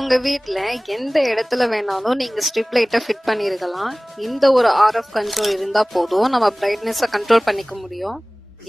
உங்க வீட்ல எந்த இடத்துல வேணாலும் நீங்க ஸ்ட்ரிப் லைட்டை ஃபிட் பண்ணிருக்கலாம். இந்த ஒரு ஆர்எஃப் கண்ட்ரோல் இருந்தா போதும். நம்ம பிரைட்னஸ கண்ட்ரோல் பண்ணிக்க முடியும்.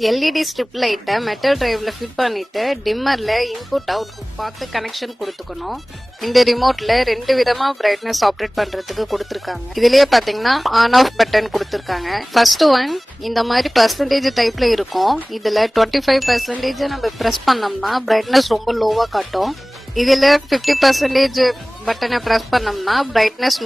எல்இடி ஸ்ட்ரிப் லைட்டை மெட்டல் டிரைவ்ல ஃபிட் பண்ணிட்டு டிம்மர்ல இன்புட் அவுட் பார்த்து கனெக்ஷன் கொடுத்துக்கணும். இந்த ரிமோட்ல ரெண்டு விதமா பிரைட்னஸ் ஆப்ரேட் பண்றதுக்கு கொடுத்துருக்காங்க. இதுலயே பாத்தீங்கன்னா ஆன் ஆஃப் பட்டன் கொடுத்துருக்காங்க. ஃபர்ஸ்ட் ஒன் இந்த மாதிரி பர்சன்டேஜ் டைப்ல இருக்கும். இதுல டுவெண்ட்டி ஃபைவ் பர்சன்டேஜ் நம்ம ப்ரெஸ் பண்ணோம்னா பிரைட்னஸ் ரொம்ப லோவா காட்டும். இதில் ஃபிஃப்டி பர்சன்டேஜ் பட்டனை ப்ரெஸ் பண்ணோம்னா பிரைட்னஸ்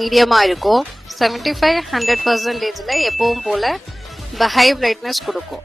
மீடியமாக இருக்கும். 75 ஃபைவ் ஹண்ட்ரட் பர்சன்டேஜில் எப்பவும் போல் இந்த ஹை பிரைட்னஸ் கொடுக்கும்.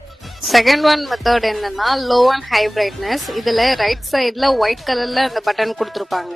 செகண்ட் ஒன் மெத்தட் என்னன்னா லோ அண்ட் ஹை பிரைட்னஸ் இதுல ரைட் சைடில் ஒயிட் கலர்ல அந்த பட்டன் கொடுத்துருப்பாங்க.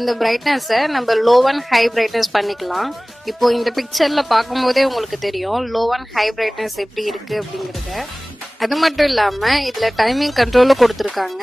இந்த பிரைட்னஸை நம்ம லோ அண்ட் ஹை பிரைட்னஸ் பண்ணிக்கலாம். இப்போ இந்த பிக்சர்ல பார்க்கும்போதே உங்களுக்கு தெரியும் லோ அண்ட் ஹை பிரைட்னஸ் எப்படி இருக்கு அப்படிங்கறத. அது மட்டும் இல்லாம இதுல டைமிங் கண்ட்ரோலும் கொடுத்துருக்காங்க.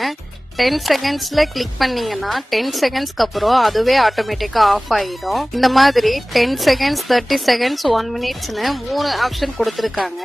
டென் செகண்ட்ஸ்ல கிளிக் பண்ணீங்கன்னா டென் செகண்ட்ஸ்க்கு அப்புறம் அதுவே ஆட்டோமேட்டிக்கா ஆஃப் ஆகிடும் இந்த மாதிரி ten seconds thirty seconds one மினிட்ஸ்னு மூணு ஆப்ஷன் கொடுத்துருக்காங்க.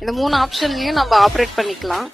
இந்த மூணு ஆப்ஷன்லயும் நம்ம ஆப்ரேட் பண்ணிக்கலாம்.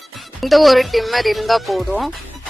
இந்த ஒரு டிம்மர் இருந்தா போதும்.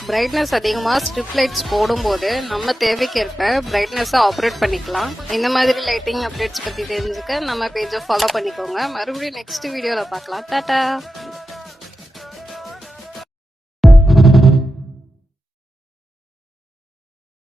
பிரைட்னஸ் அதிகமாக ஸ்ட்ரிப் லைட்ஸ் போடும்போது நம்ம தேவைக்கேற்ப பிரைட்னஸ் ஆப்ரேட் பண்ணிக்கலாம். இந்த மாதிரி லைட்டிங் அப்டேட்ஸ் பற்றி தெரிஞ்சுக்க நம்ம பேஜை ஃபாலோ பண்ணிக்கோங்க. மறுபடியும் நெக்ஸ்ட் வீடியோவில் பார்க்கலாம். டாட்டா